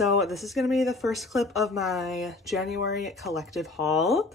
So this is going to be the first clip of my January collective haul.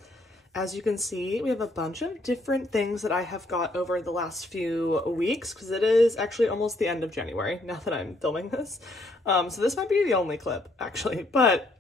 As you can see, we have a bunch of different things that I have got over the last few weeks because it is actually almost the end of January now that I'm filming this. Um, so this might be the only clip actually, but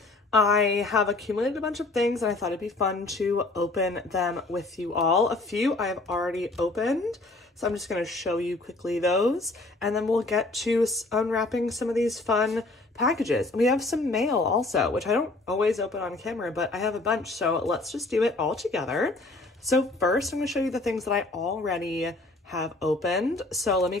I have accumulated a bunch of things and I thought it'd be fun to open them with you all. A few I have already opened, so I'm just going to show you quickly those and then we'll get to unwrapping some of these fun packages. And we have some mail also, which I don't always open on camera, but I have a bunch, so let's just do it all together. So first I'm going to show you the things that I already have opened. So let me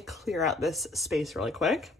clear out this space really quick.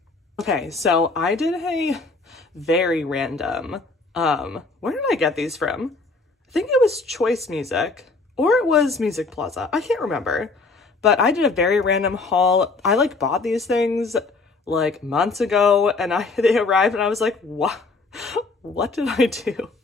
Okay, so I did a very random um, where did I get these from? I think it was Choice Music or it was Music Plaza. I can't remember. But I did a very random haul. I like bought these things like months ago and I they arrived and I was like, what? What did I do?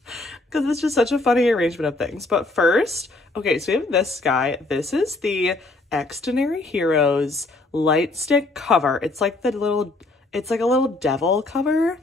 Because it's just such a funny arrangement of things. But first, okay, so we have this guy. This is the Xdinary Heroes light stick cover. It's like the little, it's like a little devil cover.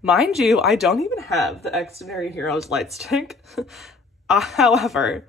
Mind you, I don't even have the Xdinary Heroes light stick. uh, however,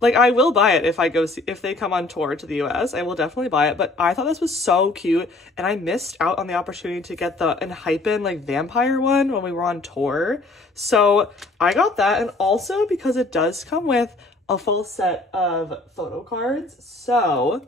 like I will buy it if I go see if they come on tour to the US. I will definitely buy it. But I thought this was so cute, and I missed out on the opportunity to get the Enhypen like vampire one when we were on tour. So I got that, and also because it does come with a full set of photo cards. So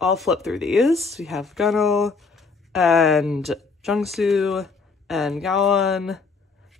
I'll flip through these. We have Gunil and Jungsu and Gaon,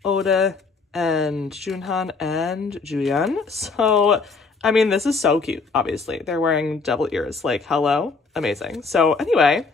O.de, and Junhan and Jooyeon. So, I mean, this is so cute, obviously. They're wearing double ears, like, hello? Amazing. So, anyway,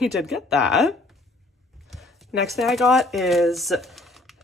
we did get that. Next thing I got is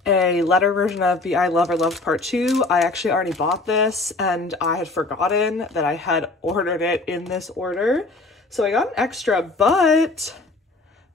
a letter version of Be I Love or Loved Part 2. I actually already bought this and I had forgotten that I had ordered it in this order. So I got an extra, but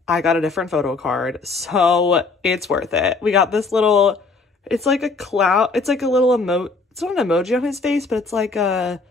I got a different photo card, so it's worth it. We got this little, it's like a cloud, it's like a little emote, it's not an emoji on his face, but it's like a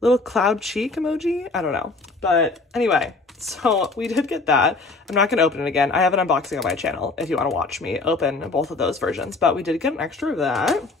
little cloud cheek emoji. I don't know. But anyway, so we did get that. I'm not going to open it again. I have an unboxing on my channel if you want to watch me open both of those versions, but we did get an extra of that.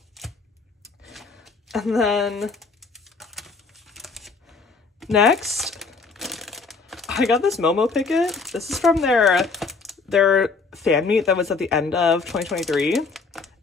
And then next, I got this Momo Picket. This is from their their fan meet that was at the end of 2023.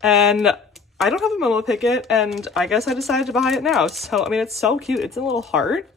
And I don't have a Momo Picket, and I guess I decided to buy it now. So, I mean, it's so cute. It's a little heart.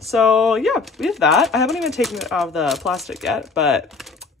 So, yeah, we have that. I haven't even taken it out of the plastic yet, but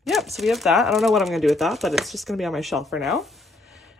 yeah, so we have that. I don't know what I'm going to do with that, but it's just going to be on my shelf for now.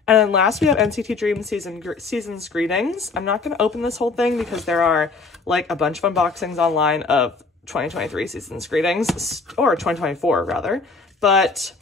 And then last we have NCT Dream season season's greetings. I'm not going to open this whole thing because there are like a bunch of unboxings online of 2023 season's greetings, or 2024 rather. But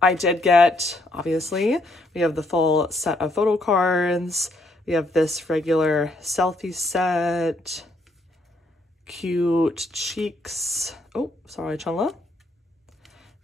I did get, obviously, we have the full set of photo cards. We have this regular selfie set. Cute cheeks. Oh, sorry, Chenle.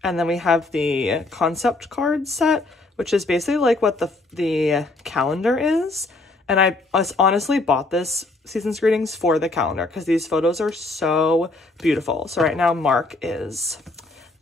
And then we have the concept card set, which is basically like what the the calendar is. And I honestly bought this season's greetings for the calendar because these photos are so beautiful. So right now Mark is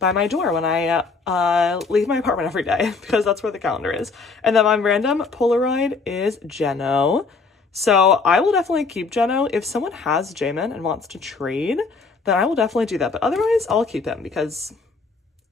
by my door when I uh, uh, leave my apartment every day because that's where the calendar is. And then my random Polaroid is Jeno. So I will definitely keep Jeno. If someone has Jaemin and wants to trade, then I will definitely do that. But otherwise, I'll keep him because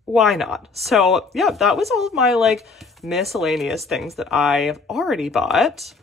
why not? So yeah, that was all of my like miscellaneous things that I've already bought.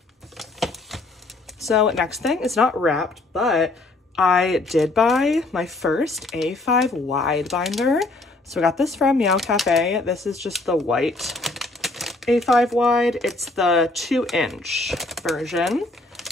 So next thing, it's not wrapped, but I did buy my first A5 wide binder. So I got this from Meow Cafe. This is just the white A5 wide. It's the two inch version.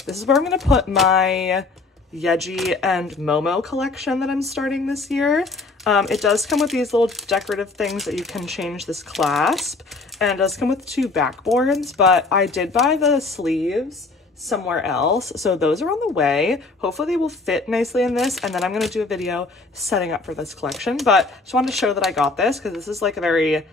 This is where I'm gonna put my Yeji and Momo collection that I'm starting this year. Um, it does come with these little decorative things that you can change this clasp, and it does come with two backboards, but I did buy the sleeves somewhere else. So those are on the way. Hopefully they will fit nicely in this. And then I'm going to do a video setting up for this collection. But just wanted to show that I got this because this is like a very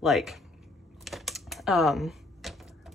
like, um,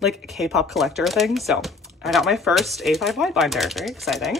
like K-pop collector thing. So I got my first A5 wide binder. Very exciting.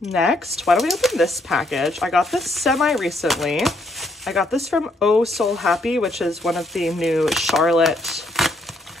Next, why don't we open this package? I got this semi-recently. I got this from Oh Soul Happy, which is one of the new Charlotte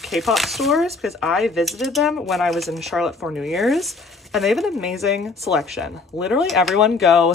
K-pop stores because I visited them when I was in Charlotte for New Year's and they have an amazing selection. Literally everyone go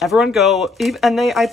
everyone go and they i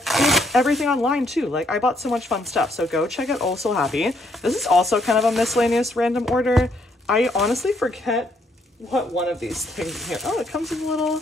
everything online too. Like i bought so much fun stuff so go check out also oh, happy. This is also kind of a miscellaneous random order. I honestly forget what one of these things here oh it comes with a little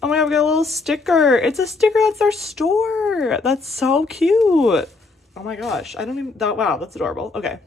oh my god we got a little sticker. It's a sticker that's our store. That's so cute oh my gosh i don't even that wow that's adorable okay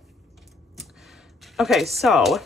okay so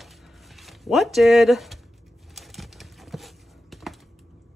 what did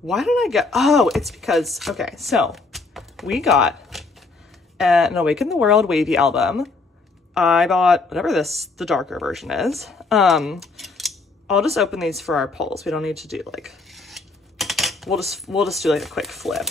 why did I get, oh, it's because, okay, so we got an Awaken the World WayV album. I bought whatever this, the darker version is. Um, I'll just open these for our polls. We don't need to do like, we'll just, we'll just do like a quick flip.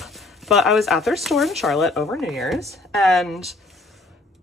But I was at their store in Charlotte over New Year's and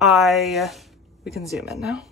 I, we can zoom in now.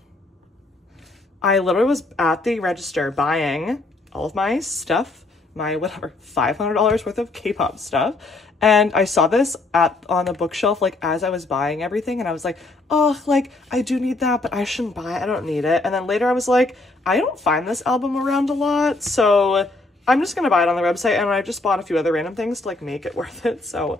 I literally was at the register buying all of my stuff my whatever $500 worth of K-pop stuff. And I saw this at on the bookshelf like as I was buying everything and I was like, "Oh, like I do need that, but I shouldn't buy it. I don't need it." And then later I was like, "I don't find this album around a lot, so I'm just going to buy it on the website." And I just bought a few other random things to like make it worth it. So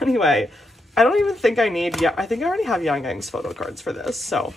anyway, I don't even think I need yeah, I think I already have Yang Yang's photo cards for this. So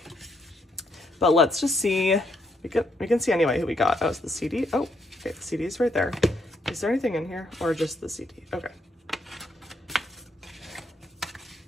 but let's just see. We can we can see anyway who we got. Oh, it's the CD. Oh, Okay, the CD is right there. Is there anything in here or just the CD? Okay.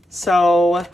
So,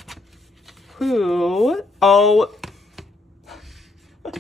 who? Oh,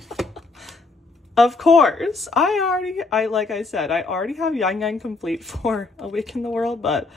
of course. I already, I like I said, I already have Yang Yang complete for Awaken the World, but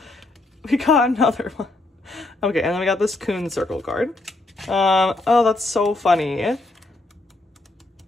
we got another one. Okay, and then we got this Kun Circle card. Um, oh, that's so funny.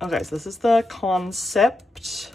Okay, so this is the concept.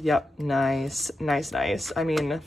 Yep, nice, nice, nice. I mean,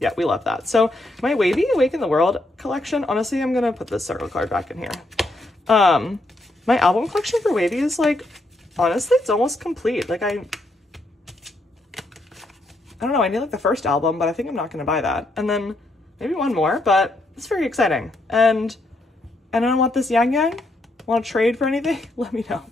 yeah, we love that. So my WayV Awaken the World collection, honestly, I'm gonna put this circle card back in here. Um, my album collection for WayV is like, honestly, it's almost complete. Like I, I don't know, I need like the first album, but I think I'm not gonna buy that. And then maybe one more, but it's very exciting. And and I don't want this Yang Yang. Want to trade for anything? Let me know.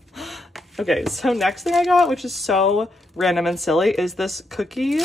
Okay, so next thing I got, which is so random and silly, is this cookie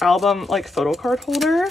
album like photo card holder.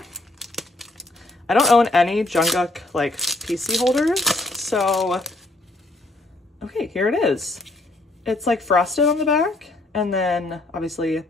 I don't own any Jungkook like PC holders, so okay, here it is. It's like frosted on the back and then obviously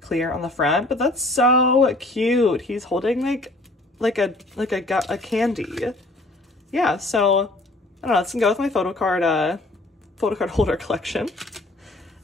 clear on the front, but that's so cute. He's holding like like a like a a candy. Yeah, so I don't know, let's go with my photo card uh photo card holder collection.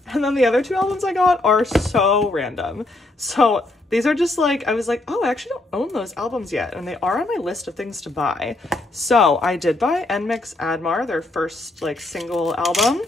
And then the other two albums I got are so random. So these are just like, I was like, oh, I actually don't own those albums yet. And they are on my list of things to buy. So I did buy NMIXX AD MARE, their first like single album.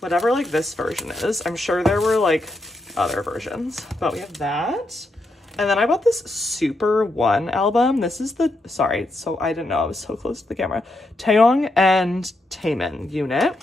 Whatever like this version is. I'm sure there were like other versions, but we have that. And then I bought this Super One album. This is the, sorry, so I didn't know, I was so close to the camera. Taeyong and Taemin unit.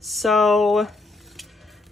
So,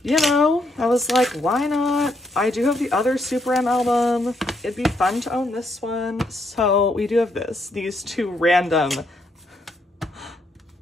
you know, I was like, why not? I do have the other Super M album. It'd be fun to own this one. So we do have this, these two random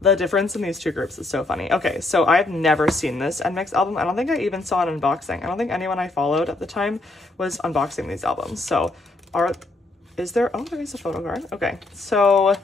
the difference in these two groups is so funny. Okay, so I've never seen this NMIXX album. I don't think I even saw an unboxing. I don't think anyone I followed at the time was unboxing these albums. So are, is there, oh, there is a photo card. Okay, so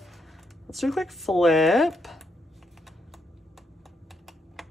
let's do a quick flip.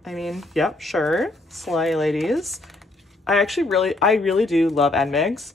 I mean, yep, sure. Sly ladies. I actually really, I really do love NMIXX.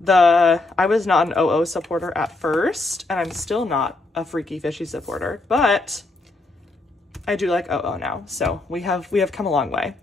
The, I was not an OO supporter at first, and I'm still not a Freaky Fishy supporter, but I do like OO now. So we have we have come a long way.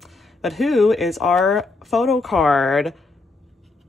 But who is our photo card?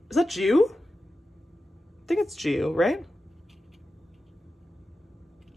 Is that Jew? I think it's Jew, right?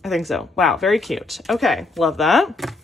I think so. Wow, very cute. Okay, love that.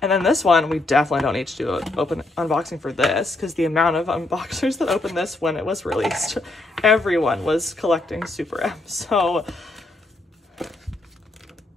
And then this one, we definitely don't need to do an open unboxing for this because the amount of unboxers that opened this when it was released, everyone was collecting Super M. So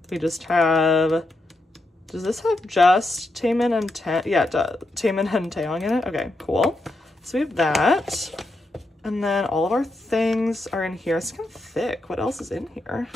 we just have Does this have just Taemin and Te yeah. Taemin and Taeyong in it? Okay, cool. So we have that. And then all of our things are in here. It's kind of thick. What else is in here?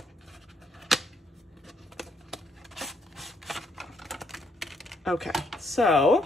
Okay, so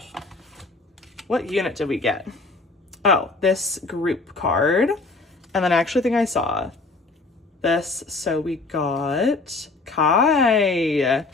what unit did we get? Oh, this group card. And then I actually think I saw this. So we got Kai.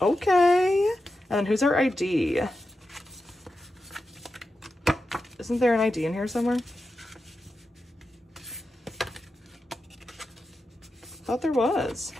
Okay. And who's our ID? Isn't there an ID in here somewhere? Thought there was.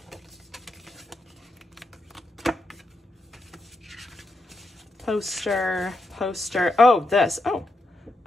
Poster, poster. Oh, this. Oh,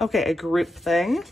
okay, a group thing.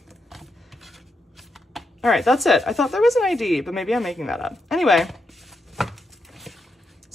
All right, that's it. I thought there was an ID, but maybe I'm making that up. Anyway,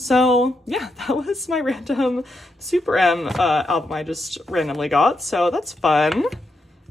so yeah, that was my random Super M uh, album I just randomly got. So that's fun.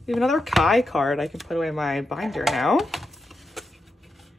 We have another Kai card. I can put away my binder now.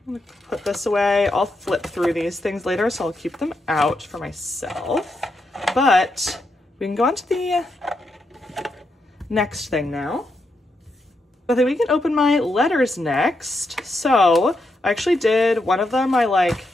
I'm gonna put this away. I'll flip through these things later, so I'll keep them out for myself. But we can go on to the next thing now. I think we can open my letters next. So I actually did one of them I like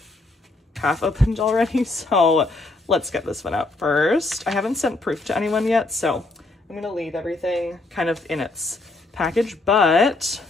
half opened already. So let's get this one out first. I haven't sent proof to anyone yet, so I'm gonna leave everything kind of in its package, but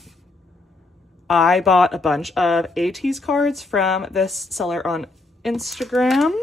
I bought a bunch of ATEEZ cards from this seller on Instagram,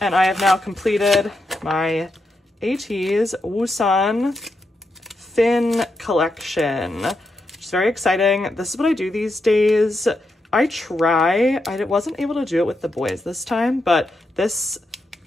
and I have now completed my ATEEZ Woosan Fin collection, which is very exciting. This is what I do these days. I try, I wasn't able to do it with the boys this time, but this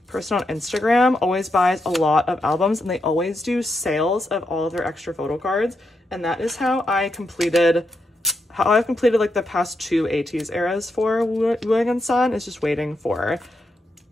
person on Instagram always buys a lot of albums and they always do sales of all of their extra photo cards. And that is how I completed how I've completed like the past two ATEEZ eras for Wu and San is just waiting for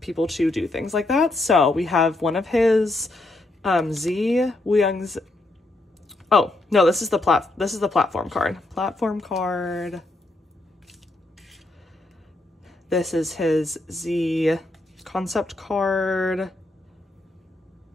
people to do things like that. So we have one of his um, Z Young's. Oh no, this is the plat. This is the platform card. Platform card. This is his Z concept card.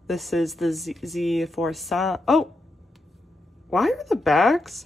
This is the Z, Z for San. Oh, why are the backs?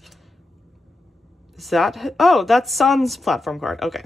Is that, oh, that's San's platform card. Okay.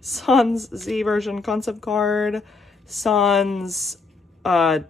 San's Z version concept card. Sun's, uh,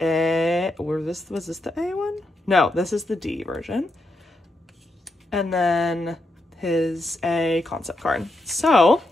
A, where this, was this the A one? No, this is the D version. And then his A concept card. So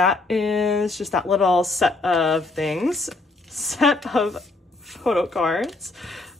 that is just that little set of things, set of photo cards.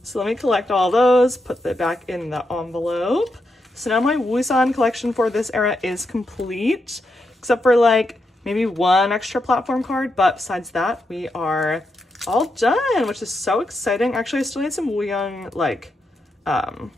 So let me collect all those, put them back in the envelope. So now my Woosan collection for this era is complete, except for like maybe one extra platform card. But besides that, we are all done, which is so exciting. Actually, I still need some Wooyoung like um,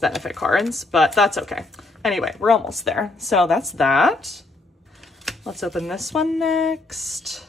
benefit cards, but that's okay. Anyway, we're almost there. So that's that. Let's open this one next.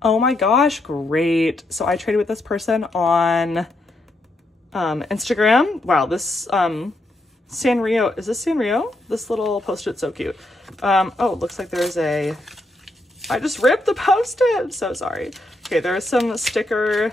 Oh my gosh, great. So I traded with this person on um, Instagram. Wow, this um, Sanrio, is this Sanrio? This little post-it so cute. Um, oh, looks like there's a, I just ripped the post-it. so sorry. Okay, there's some sticker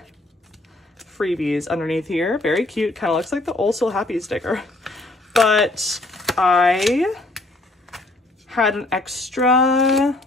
freebies underneath here. Very cute. Kind of looks like the Also Happy sticker. But I had an extra,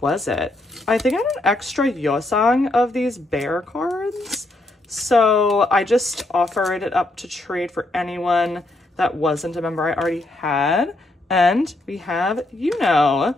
was it? I think I had an extra Yeosang of these bear cards. So I just offered it up to trade for anyone that wasn't a member I already had. And we have Yunho.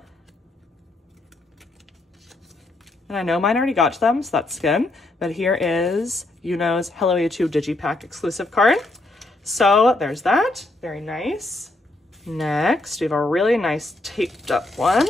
And I know mine already got to them, so that's good. But here is Yunho's Hello A2 Digipack exclusive card. So there's that. Very nice. Next, we have a really nice taped up one.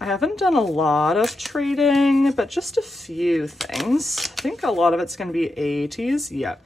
I haven't done a lot of trading, but just a few things. I think a lot of it's going to be ATEEZ. Yep.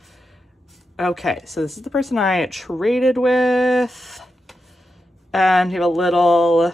Okay, so this is the person I traded with. And you have a little,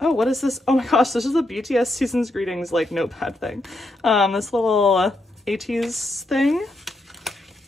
oh, what is this? Oh my gosh, this is a BTS Season's Greetings like notepad thing. Um, this little ATEEZ thing.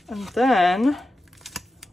And then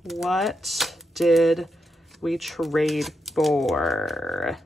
what did we trade for?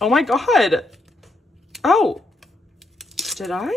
Oh my god. Oh, did I?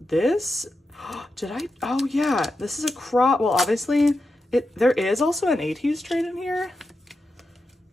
This? Did I? Oh yeah, this is a crop. Well, obviously, it. there is also an ATEEZ trade in here.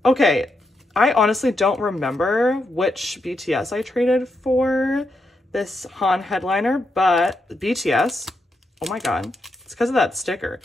Okay, I honestly don't remember which BTS I traded for this Han headliner, but BTS, oh my god, it's because of that sticker.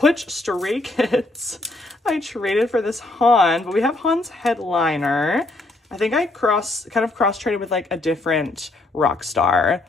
Which Stray Kids I traded for this Han, but we have Han's headliner. I think I cross, kind of cross traded with like a different rock star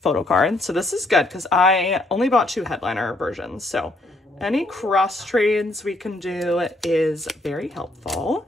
photo card. So this is good because I only bought two headliner versions. So any cross trades we can do is very helpful.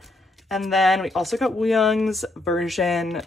And then we also got Wooyoung's version.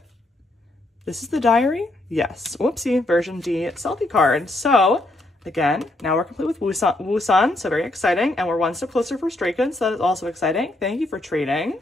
This is the diary? Yes. Whoopsie, version D selfie card. So again, now we're complete with Woosan, so very exciting. And we're one step closer for Stray Kids, so that is also exciting. Thank you for trading.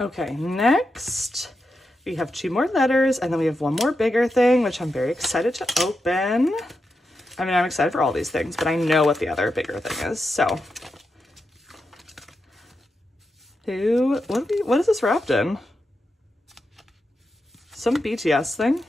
Okay, next we have two more letters and then we have one more bigger thing, which I'm very excited to open. I mean, I'm excited for all these things, but I know what the other bigger thing is. So who, what, we, what is this wrapped in? Some BTS thing.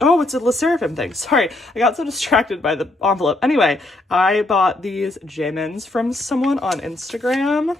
Oh, it's a LE SSERAFIM thing. Sorry, I got so distracted by the envelope. Anyway, I bought these Jaemins from someone on Instagram.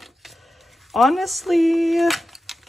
Honestly,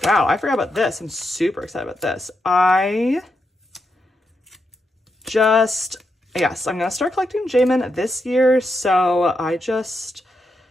wow, I forgot about this. I'm super excited about this. I just, yes, I'm going to start collecting Jaemin this year. So I just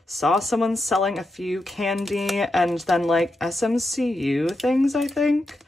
saw someone selling a few candy and then like SMCU things, I think.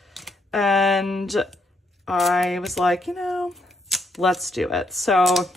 And I was like, you know, let's do it. So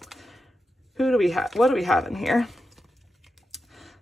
who do we have? What do we have in here?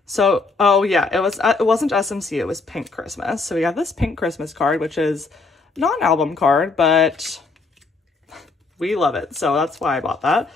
So, oh yeah, it was it wasn't SMC, it was Pink Christmas. So we have this Pink Christmas card, which is not an album card, but we love it. So that's why I bought that.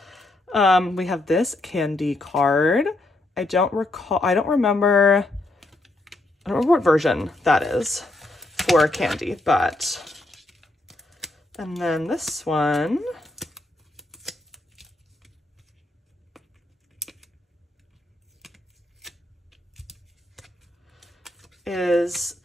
Um, we have this candy card. I don't recall, I don't remember, I don't remember what version that is for candy, but, and then this one, is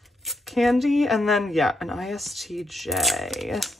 candy and then, yeah, an ISTJ.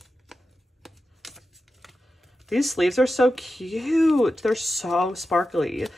These sleeves are so cute. They're so sparkly.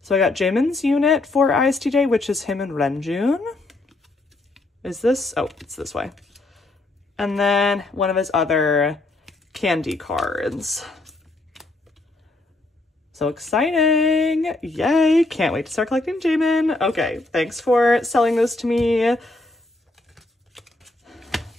So I got Jaemin's unit for ISTJ, which is him and Renjun. Is this? Oh, it's this way. And then one of his other candy cards. So exciting. Yay. Can't wait to start collecting Jaemin. Okay, thanks for selling those to me.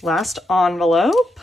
Last envelope.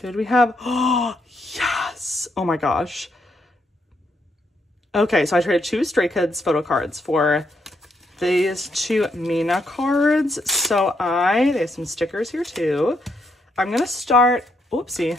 Do we have? Oh, yes. Oh my gosh. Okay, so I traded two Stray Kids photo cards for these two Mina cards. So I, they have some stickers here too. I'm to start, oopsie.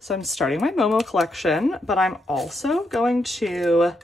So I'm starting my Momo collection, but I'm also going to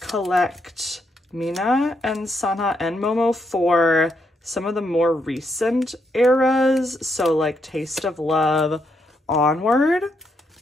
collect Mina and Sana and Momo for some of the more recent eras, so like Taste of Love onward.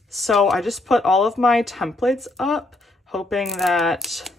So I just put all of my templates up, hoping that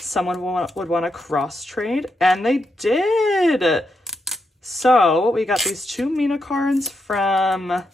someone would want to cross trade, and they did. So we got these two Mina cards from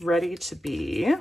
Ready to Be.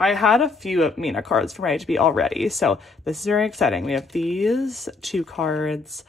I had a few of Mina cards from Ready to Be already, so this is very exciting. We have these two cards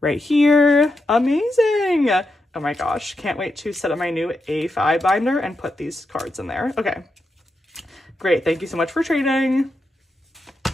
right here. Amazing! Oh my gosh, can't wait to set up my new A5 binder and put these cards in there. Okay, great. Thank you so much for trading.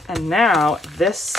And now this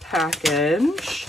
package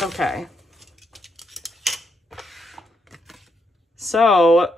Okay. So,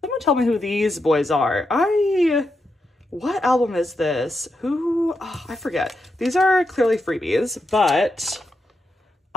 someone tell me who these boys are. I, what album is this? Who, oh, I forget. These are clearly freebies, but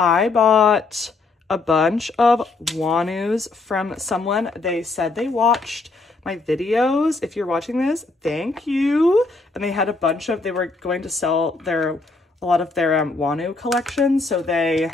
I bought a bunch of Wonwoos from someone. They said they watched my videos. If you're watching this, thank you. And they had a bunch of, they were going to sell their, a lot of their um, Wonwoo collection. So they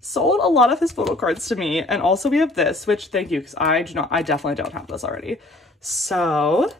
sold a lot of his photo cards to me. And also we have this, which thank you, because I do not, I definitely don't have this already. So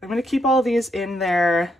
I'm going to keep all these in there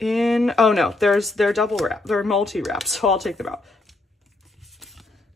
in, oh no, there's, they're double wrap, they're multi-wrap, so I'll take them out.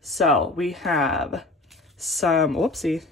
So we have some, whoopsie,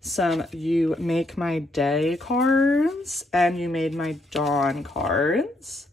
some you make my day cards and you made my dawn cards.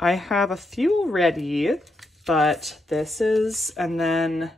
I have a few ready, but this is, and then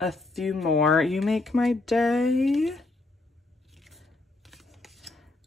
a few more. You make my day.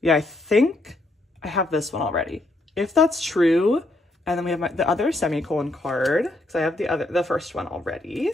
Yeah, I think I have this one already. If that's true, and then we have my, the other semicolon card, because I have the other, the first one already.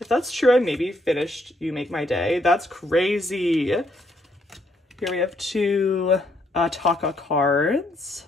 If that's true, I maybe finished You Make My Day. That's crazy. Here we have two uh, Taka cards.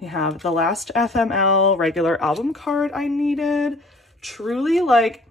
We have the last FML regular album card I needed. Truly, like,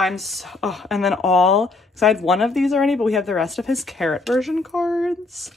I'm so, oh, and then all, because I had one of these already, but we have the rest of his Carat version cards.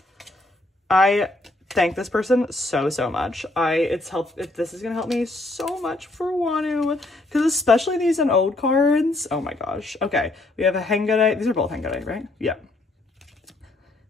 I thank this person so, so much. I, it's helped, it, this is going to help me so much for Wonwoo, because especially these in old cards. Oh my gosh. Okay. We have a Heng:garæ. These are both Heng:garæ, right? Yeah.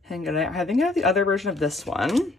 Heng:garæ. I think I have the other version of this one.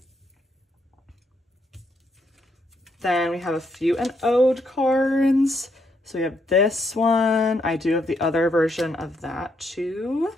Then we have a few and ode cards. So we have this one. I do have the other version of that too.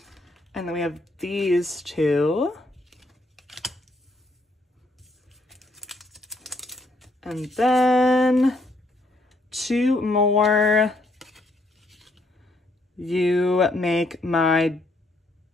And then we have these two. And then two more. You make my,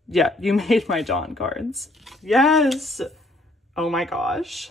yeah, you made my Dawn cards. Yes. Oh my gosh.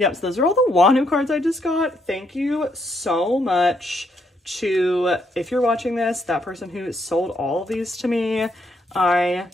Yep, so those are all the Wonwoo cards I just got. Thank you so much to, if you're watching this, that person who sold all these to me. I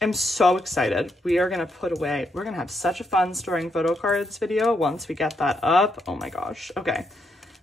am so excited. We are going to put away, we're going to have such a fun storing photo cards video once we get that up. Oh my gosh. Okay,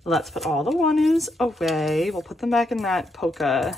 let's put all the Wonwoos away. We'll put them back in that Polka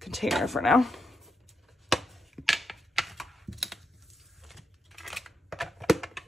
container for now.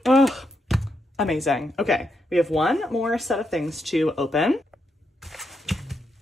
Ugh, amazing. Okay, we have one more set of things to open.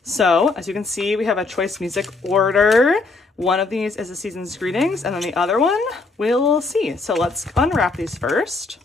So as you can see, we have a choice music order. One of these is the season's greetings, and then the other one, we'll see. So let's unwrap these first.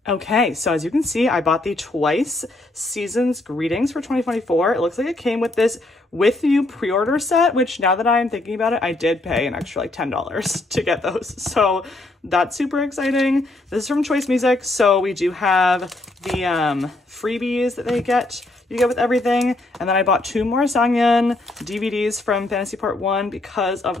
Okay, so as you can see, I bought the Twice Seasons Greetings for 2024. It looks like it came with this with you pre-order set, which now that I'm thinking about it, I did pay an extra like $10 to get those. So that's super exciting. This is from Choice Music. So we do have the um, freebies that they get you get with everything. And then I bought two more Sangyeon DVDs from Phantasy Part 1 because of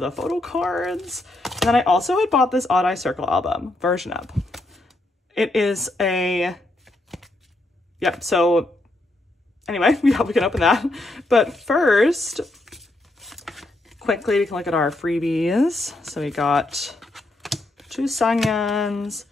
the photo cards. And then I also had bought this Odd Eye Circle album, version up. It is a, yep, so anyway, yeah, we can open that. But first, quickly, we can look at our freebies. So we got two Sangyeons,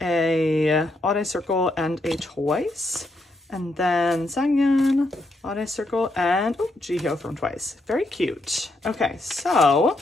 a Odd Circle, and a Twice. And then Sangyeon, Odd Circle, and oh, Jihyo from Twice. Very cute. Okay, so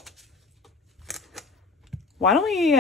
why don't we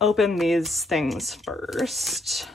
open these things first.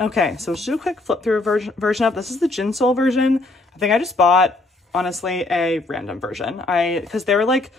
Okay, so let's do a quick flip through version, version up. This is the Jinsol version. I think I just bought, honestly, a random version. I Because they were like,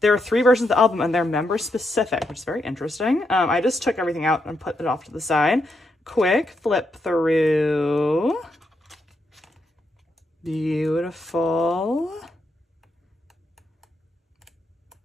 there are three versions of the album and they're member specific, which is very interesting. Um, I just took everything out and put it off to the side. Quick flip through. Beautiful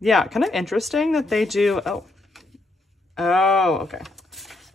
yeah, kind of interesting that they do, oh, oh, okay.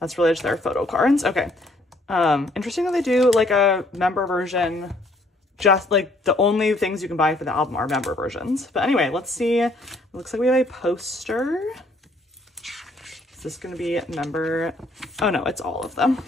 That's related to their photo cards. Okay. Um, interesting that they do like a member version, just like the only things you can buy for the album are member versions. But anyway, let's see. It looks like we have a poster. Is this going to be member? Oh no, it's all of them.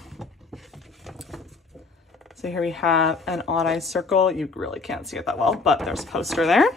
So here we have an odd eye circle. You really can't see it that well, but there's a poster there.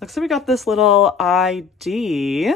Looks like we got this little ID.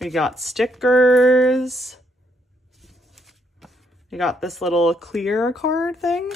We got stickers. We got this little clear card thing.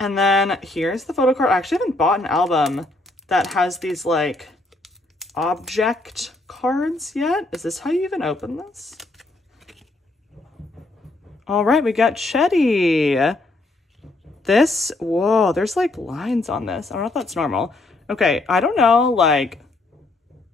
And then here's the photo card. I actually haven't bought an album that has these like object cards yet. Is this how you even open this? All right, we got Choerry. This, whoa, there's like lines on this. I don't know if that's normal. Okay, I don't know, like,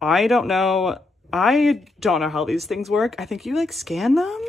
I don't know, I don't know how these things work. I think you like scan them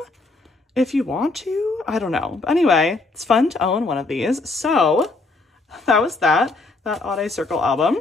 if you want to. I don't know. But anyway, it's fun to own one of these. So that was that, that Odd Circle album.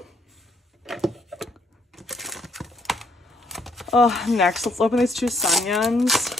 Oh, next, let's open these two Sangyeons.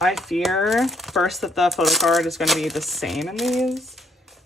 I fear first that the photo card is going to be the same in these,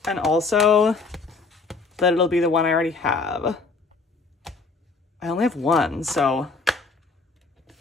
and also that it'll be the one I already have. I only have one, so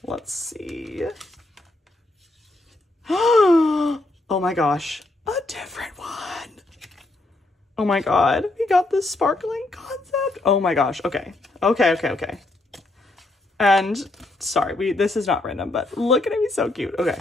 let's see. oh my gosh, a different one. Oh my god, we got the sparkling concept. Oh my gosh, okay. Okay, okay, okay. And sorry, we this is not random, but look at him, he's so cute. Okay.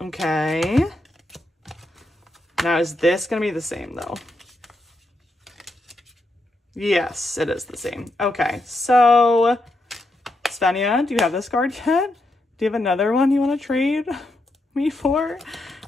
Okay. Now is this gonna be the same though? Yes, it is the same. Okay, so Svenja, do you have this card yet? Do you have another one you want to trade me for?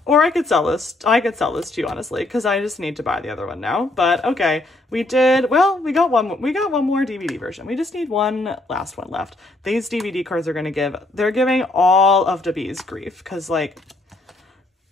Or I could sell this. I could sell this to you, honestly, because I just need to buy the other one now. But okay, we did, well, we got one, we got one more DVD version. We just need one last one left. These DVD cards are going to give, they're giving all of Dabi's grief because like,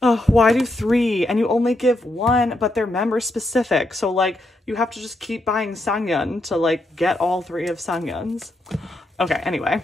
oh, why do three? And you only give one, but they're member specific. So like, you have to just keep buying Sangyeon to like get all three of Sangyeons. Okay, anyway.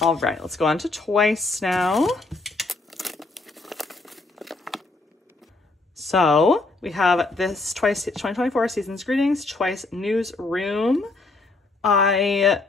All right, let's go on to Twice now. So we have this Twice 2024 Seasons Greetings Twice Newsroom. I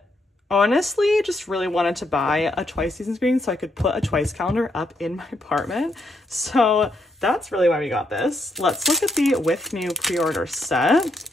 honestly just really wanted to buy a Twice season screen so I could put a Twice calendar up in my apartment. So that's really why we got this. Let's look at the with new pre-order set.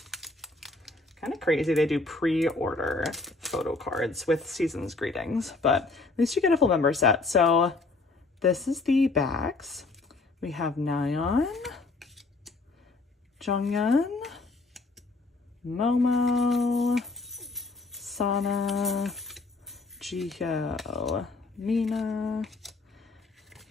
Kind of crazy they do pre-order photo cards with Seasons Greetings, but at least you get a full member set. So this is the backs. We have Nayeon. Jeongyeon, Momo, Sana, Jihyo, Mina,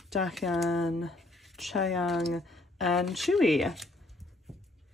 Dahyun, Chaeyoung, and Tzuyu.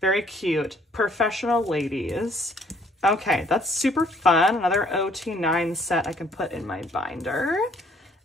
Very cute. Professional ladies. Okay, that's super fun. Another OT9 set I can put in my binder.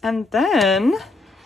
And then,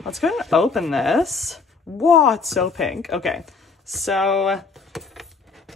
let's go and open this. Whoa, it's so pink. Okay, so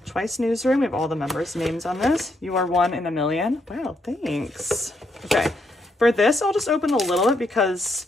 Twice Newsroom. We have all the members' names on this. You are one in a million. Wow, thanks. Okay, for this, I'll just open a little bit because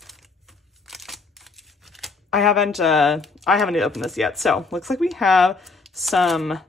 I haven't, uh, I haven't opened this yet. So, looks like we have some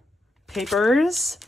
papers,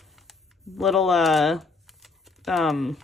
little, uh, um,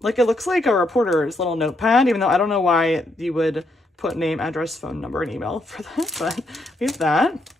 like it looks like a reporter's little notepad, even though I don't know why you would put name, address, phone number, and email for that, but we have that.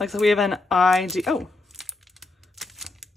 Looks like, so we have an ID. Oh.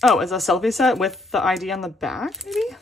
Oh, is a selfie set with the ID on the back, maybe?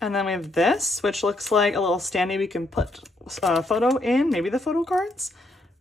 And then we have this, which looks like a little standee we can put a uh, photo in, maybe the photo cards.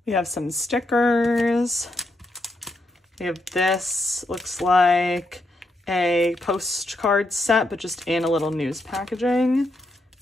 We have some stickers. We have this, looks like a postcard set, but just in a little news packaging.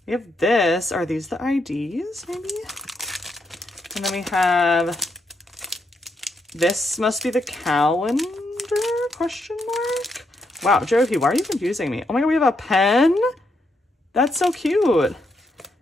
We have this. Are these the IDs, maybe? And then we have this must be the calendar? Question mark? Wow, Jovi, why are you confusing me? Oh my god, we have a pen? That's so cute.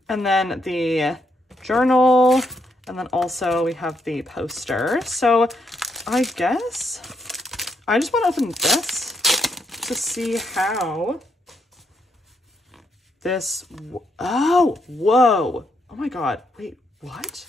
And then the journal, and then also we have the poster. So I guess I just want to open this to see how this, oh, whoa. Oh my God, wait, what?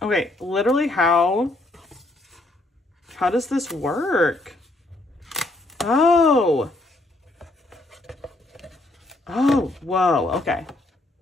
Okay, literally how, how does this work? Oh. Oh, whoa, okay.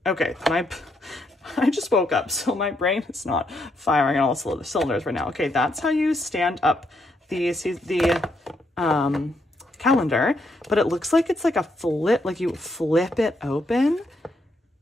Okay, my, I just woke up, so my brain is not firing on all cylinders right now. Okay, that's how you stand up the, the um, calendar, but it looks like it's like a flip, like you flip it open.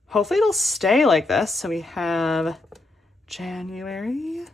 Hopefully it'll stay like this. So we have January,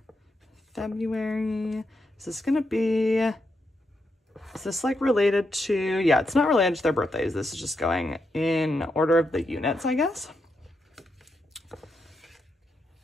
February. Is this gonna be, is this like related to, yeah, it's not related to their birthdays. This is just going in order of the units, I guess.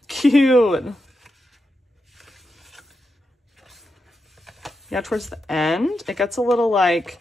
Cute. Yeah, towards the end, it gets a little like,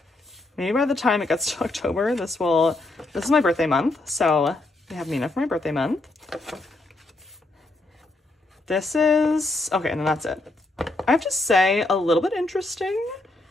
maybe by the time it gets to October, this will, this is my birthday month. So we have Mina for my birthday month. This is, okay, and then that's it. I have to say, a little bit interesting.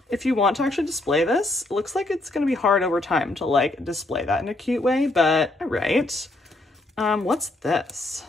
If you want to actually display this, looks like it's going to be hard over time to like display that in a cute way, but all right. Um, what's this?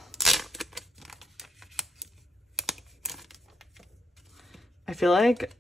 I feel like,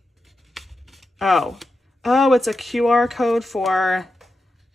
oh, oh, it's a QR code for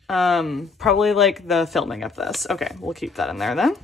um, probably like the filming of this. Okay, we'll keep that in there then.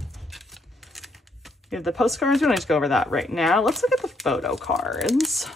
We have the postcards. We don't need to go over that right now. Let's look at the photo cards.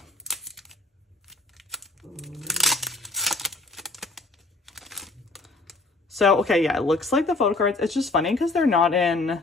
So, okay, yeah, it looks like the photo cards. It's just funny because they're not in...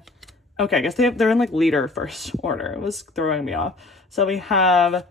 Okay, I guess they have, they're in like leader first order. It was throwing me off. So we have...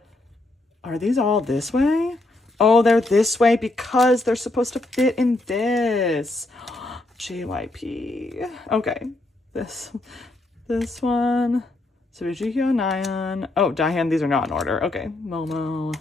Are these all this way? Oh, they're this way because they're supposed to fit in this. JYP. Okay. This this one. Subujikyo, Nayeon. Oh, Dahyun, these are not in order. Okay. Momo,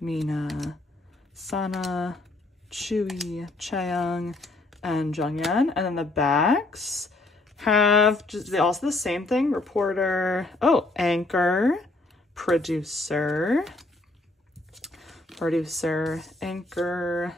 Mina, Sana, Tzuyu, Chaeyoung, and Jeongyeon. And then the backs have just also the same thing. Reporter. Oh, anchor, producer, producer, anchor,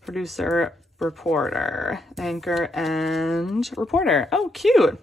producer, reporter, anchor, and reporter. Oh, cute.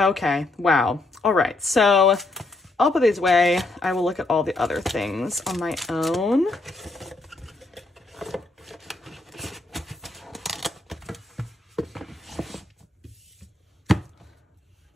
Okay, wow. All right, so I'll put these away. I will look at all the other things on my own.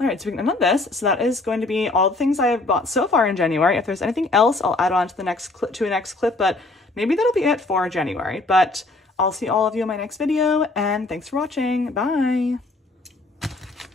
All right, so we can end this. So that is going to be all the things I have bought so far in January. If there's anything else, I'll add on to the next clip to a next clip, but maybe that'll be it for January. But I'll see all of you in my next video, and thanks for watching. Bye.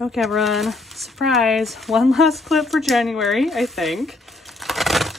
Okay, everyone, surprise. One last clip for January, I think.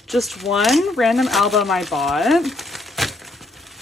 Just one random album I bought.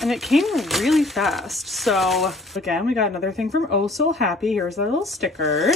And it came really fast. So again, we got another thing from Oh So Happy. Here's a little sticker.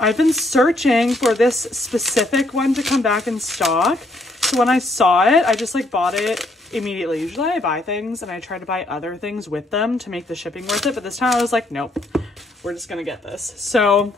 I've been searching for this specific one to come back in stock. So when I saw it, I just like bought it immediately. Usually I buy things and I try to buy other things with them to make the shipping worth it. But this time I was like, nope, we're just gonna get this. So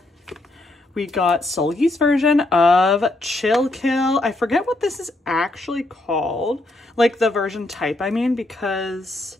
we got Seulgi's version of Chill Kill. I forget what this is actually called. Like the version type, I mean, because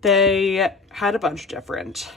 they had a bunch of different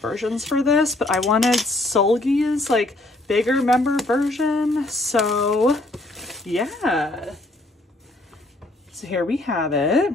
versions for this, but I wanted Seulgi's like bigger member version. So yeah. So here we have it.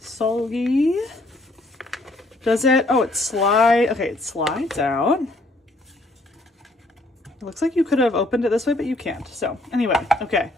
Seulgi. Does it? Oh, it slide. Okay, it slides out. It looks like you could have opened it this way, but you can't. So anyway, okay.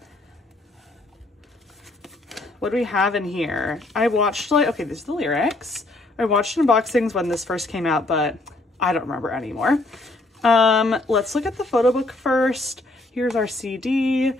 What do we have in here? I watched like, okay, these are the lyrics. I watched unboxings when this first came out, but I don't remember anymore. Um, let's look at the photo book first. Here's our CD.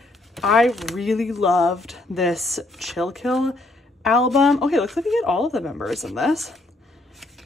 I really loved this Chill Kill album. Okay, looks like we get all of the members in this.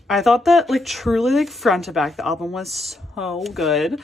I thought that like truly like front to back the album was so good.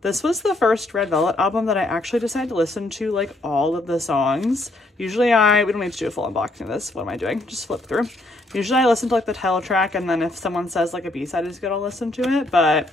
This was the first Red Velvet album that I actually decided to listen to like all of the songs. Usually I, we don't need to do a full unboxing of this. What am I doing? Just flip through. Usually I listen to like the title track and then if someone says like a B-side is good, I'll listen to it. But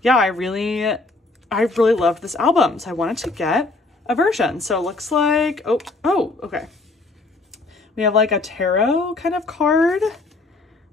yeah, I really, I really loved this album. So I wanted to get a version. So it looks like, oh, oh, okay. We have like a tarot kind of card,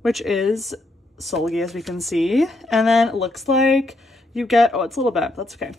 which is Seulgi as we can see. And then it looks like you get, oh, it's a little bit, that's okay.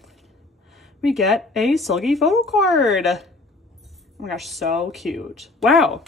We get a Seulgi photo card. Oh my gosh, so cute. Wow.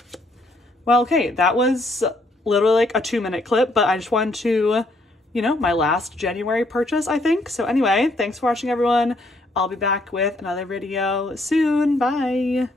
Well, okay, that was literally like a two minute clip, but I just wanted to, you know, my last January purchase, I think. So anyway, thanks for watching everyone. I'll be back with another video soon. Bye.